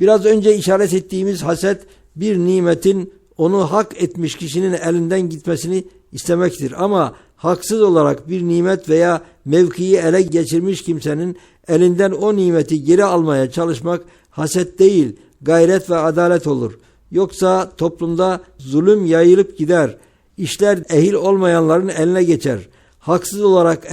Biraz önce işaret ettiğimiz haset bir nimetin onu hak etmiş kişinin elinden gitmesini istemektir. Ama haksız olarak bir nimet veya mevkiyi ele geçirmiş kimsenin elinden o nimeti geri almaya çalışmak haset değil, gayret ve adalet olur. Yoksa toplumda zulüm yayılıp gider. İşler ehil olmayanların eline geçer. Haksız olarak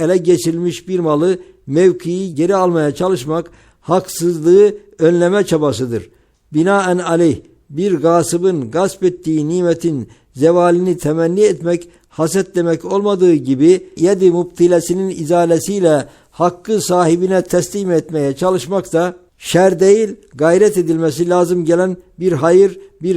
ele geçirilmiş bir malı, mevkiyi geri almaya çalışmak haksızlığı önleme çabasıdır. Binaen aleyh bir gasıbın gasp ettiği nimetin zevalini temenni etmek haset demek olmadığı gibi yedi mubtilesinin izalesiyle hakkı sahibine teslim etmeye çalışmak da şer değil gayret edilmesi lazım gelen bir hayır, bir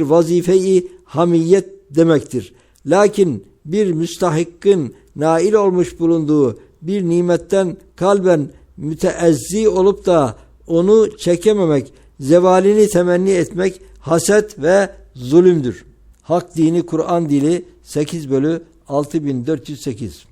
vazifeyi hamiyet demektir. Lakin bir müstahikkın nail olmuş bulunduğu bir nimetten kalben müteezzi olup da onu çekememek, zevalini temenni etmek haset ve zulümdür. Hak dini Kur'an dili 8 bölü 6408.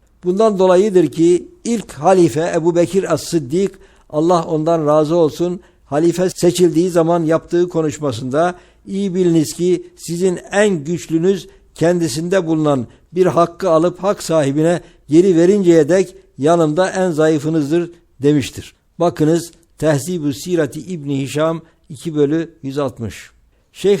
Bundan dolayıdır ki ilk halife Ebu Bekir As-Sıddik Allah ondan razı olsun halife seçildiği zaman yaptığı konuşmasında iyi biliniz ki sizin en güçlünüz kendisinde bulunan bir hakkı alıp hak sahibine geri verinceye dek yanımda en zayıfınızdır demiştir. Bakınız Tehzib-ü Sirati İbni Hişam 2 bölü 160. Şeyh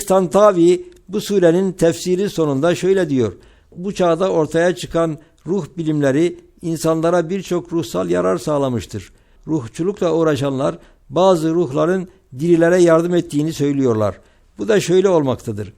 Tantavi bu surenin tefsiri sonunda şöyle diyor. Bu çağda ortaya çıkan ruh bilimleri insanlara birçok ruhsal yarar sağlamıştır. Ruhçulukla uğraşanlar bazı ruhların dirilere yardım ettiğini söylüyorlar. Bu da şöyle olmaktadır.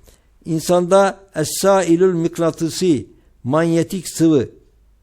İnsanda es-sailül mıknatısı, manyetik sıvı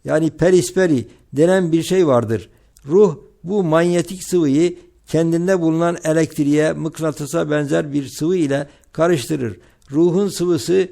yani perisperi denen bir şey vardır. Ruh bu manyetik sıvıyı kendinde bulunan elektriğe, mıknatısa benzer bir sıvı ile karıştırır. Ruhun sıvısı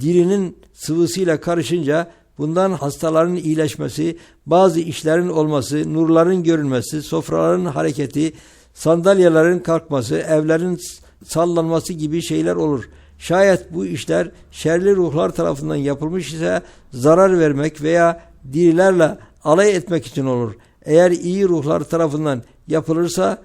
dirinin sıvısıyla karışınca bundan hastaların iyileşmesi, bazı işlerin olması, nurların görünmesi, sofraların hareketi, sandalyelerin kalkması, evlerin sallanması gibi şeyler olur. Şayet bu işler şerli ruhlar tarafından yapılmış ise zarar vermek veya dirilerle alay etmek için olur. Eğer iyi ruhlar tarafından yapılırsa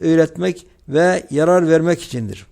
öğretmek ve yarar vermek içindir.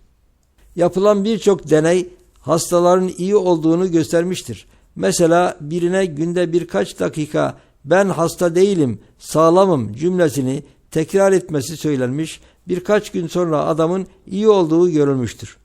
Yapılan birçok deney hastaların iyi olduğunu göstermiştir. Mesela birine günde birkaç dakika ben hasta değilim, sağlamım cümlesini tekrar etmesi söylenmiş, birkaç gün sonra adamın iyi olduğu görülmüştür.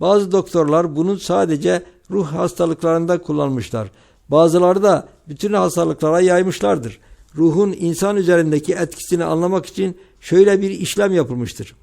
Bazı doktorlar bunu sadece ruh hastalıklarında kullanmışlar. Bazıları da bütün hastalıklara yaymışlardır. Ruhun insan üzerindeki etkisini anlamak için şöyle bir işlem yapılmıştır.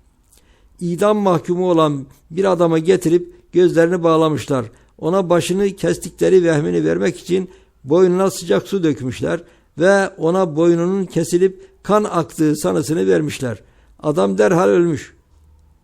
İdam mahkumu olan bir adama getirip gözlerini bağlamışlar. Ona başını kestikleri vehmini vermek için boynuna sıcak su dökmüşler ve ona boynunun kesilip kan aktığı sanısını vermişler. Adam derhal ölmüş.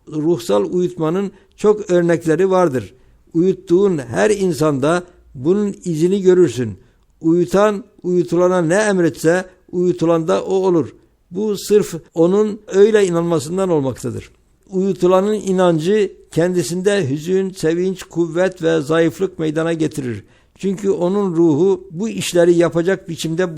Ruhsal uyutmanın çok örnekleri vardır. Uyuttuğun her insanda bunun izini görürsün. Uyutan uyutulana ne emretse uyutulanda o olur. Bu sırf onun öyle inanmasından olmaktadır. Uyutulanın inancı kendisinde hüzün, sevinç, kuvvet ve zayıflık meydana getirir. Çünkü onun ruhu bu işleri yapacak biçimde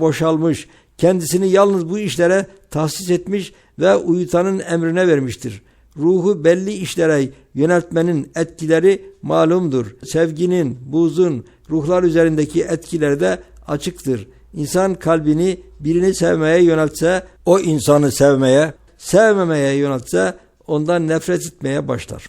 boşalmış, kendisini yalnız bu işlere tahsis etmiş ve uyutanın emrine vermiştir. Ruhu belli işlere yöneltmenin etkileri malumdur. Sevginin, buzun, ruhlar üzerindeki etkileri de açıktır. İnsan kalbini birini sevmeye yöneltse, o insanı sevmeye, sevmemeye yöneltse ondan nefret etmeye başlar.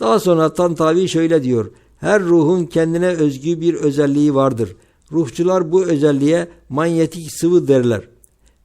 Daha sonra Tantavi şöyle diyor. Her ruhun kendine özgü bir özelliği vardır. Ruhçular bu özelliğe manyetik sıvı derler.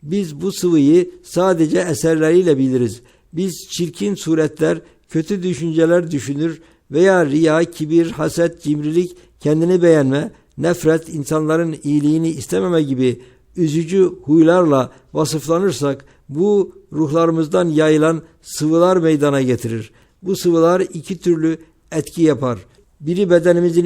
Biz bu sıvıyı sadece eserleriyle biliriz. Biz çirkin suretler, kötü düşünceler düşünür veya riya, kibir, haset, cimrilik, kendini beğenme, nefret, insanların iyiliğini istememe gibi üzücü huylarla vasıflanırsak bu ruhlarımızdan yayılan sıvılar meydana getirir. Bu sıvılar iki türlü etki yapar. Biri bedenimizin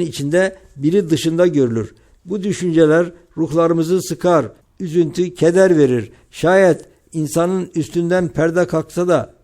içinde, biri dışında görülür. Bu düşünceler ruhlarımızı sıkar, üzüntü, keder verir. Şayet insanın üstünden perde kalksa da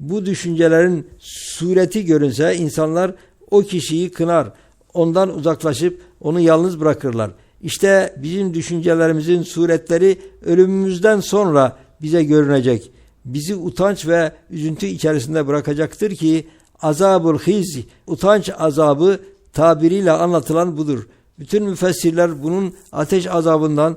bu düşüncelerin sureti görünse insanlar o kişiyi kınar, ondan uzaklaşıp onu yalnız bırakırlar. İşte bizim düşüncelerimizin suretleri ölümümüzden sonra bize görünecek. Bizi utanç ve üzüntü içerisinde bırakacaktır ki azabul hiz, utanç azabı tabiriyle anlatılan budur. Bütün müfessirler bunun ateş azabından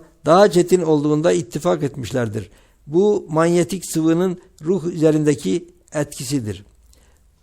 daha çetin olduğunda ittifak etmişlerdir. Bu manyetik sıvının ruh üzerindeki etkisidir.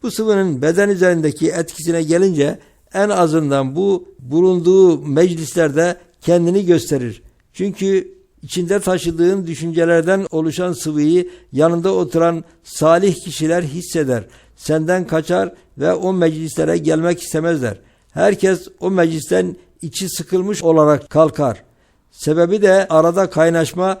Bu sıvının beden üzerindeki etkisine gelince en azından bu bulunduğu meclislerde kendini gösterir. Çünkü içinde taşıdığın düşüncelerden oluşan sıvıyı yanında oturan salih kişiler hisseder. Senden kaçar ve o meclislere gelmek istemezler. Herkes o meclisten içi sıkılmış olarak kalkar. Sebebi de arada kaynaşma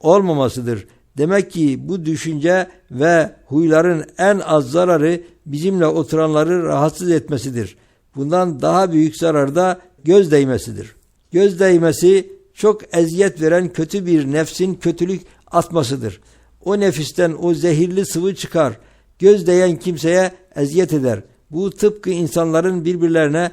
olmamasıdır. Demek ki bu düşünce ve huyların en az zararı bizimle oturanları rahatsız etmesidir. Bundan daha büyük zarar da göz değmesidir. Göz değmesi çok eziyet veren kötü bir nefsin kötülük atmasıdır. O nefisten o zehirli sıvı çıkar. Göz değen kimseye eziyet eder. Bu tıpkı insanların birbirlerine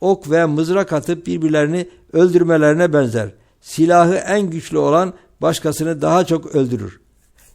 ok ve mızrak atıp birbirlerini öldürmelerine benzer. Silahı en güçlü olan başkasını daha çok öldürür.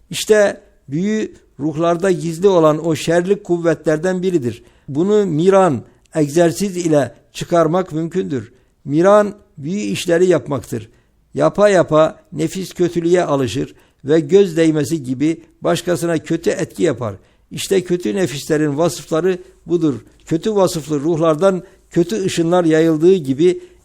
İşte büyü ruhlarda gizli olan o şerlik kuvvetlerden biridir. Bunu miran, egzersiz ile çıkarmak mümkündür. Miran büyü işleri yapmaktır. Yapa yapa nefis kötülüğe alışır ve göz değmesi gibi başkasına kötü etki yapar. İşte kötü nefislerin vasıfları budur. Kötü vasıflı ruhlardan kötü ışınlar yayıldığı gibi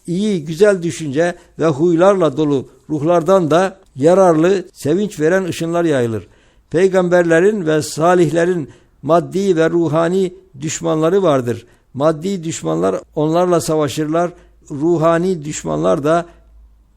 iyi, güzel düşünce ve huylarla dolu ruhlardan da yararlı, sevinç veren ışınlar yayılır. Peygamberlerin ve salihlerin maddi ve ruhani düşmanları vardır. Maddi düşmanlar onlarla savaşırlar. Ruhani düşmanlar da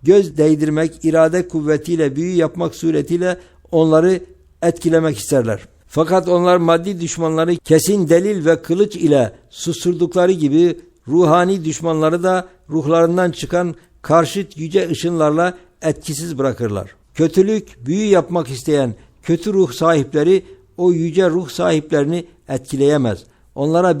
göz değdirmek, irade kuvvetiyle büyü yapmak suretiyle onları etkilemek isterler. Fakat onlar maddi düşmanları kesin delil ve kılıç ile susturdukları gibi ruhani düşmanları da ruhlarından çıkan karşıt yüce ışınlarla etkisiz bırakırlar. Kötülük, büyü yapmak isteyen kötü ruh sahipleri o yüce ruh sahiplerini etkileyemez. Onlara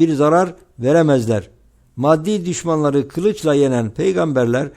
bir zarar veremezler. Maddi düşmanları kılıçla yenen peygamberler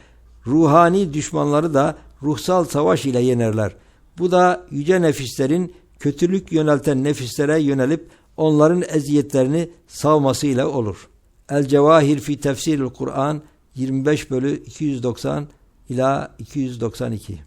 ruhani düşmanları da ruhsal savaş ile yenerler. Bu da yüce nefislerin kötülük yönelten nefislere yönelip onların eziyetlerini savmasıyla olur. El Cevahir fi Tefsiril Kur'an 25 bölü 290 ila 292.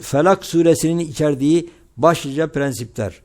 Felak suresinin içerdiği başlıca prensipler.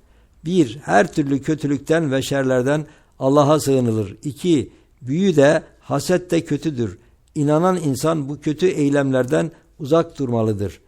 1. Her türlü kötülükten ve şerlerden Allah'a sığınılır. 2. Büyü de haset de kötüdür. İnanan insan bu kötü eylemlerden uzak durmalıdır.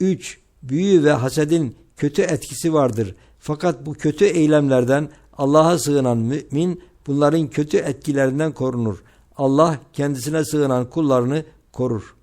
3. Büyü ve hasedin kötü etkisi vardır. Fakat bu kötü eylemlerden Allah'a sığınan mümin bunların kötü etkilerinden korunur. Allah kendisine sığınan kullarını korur.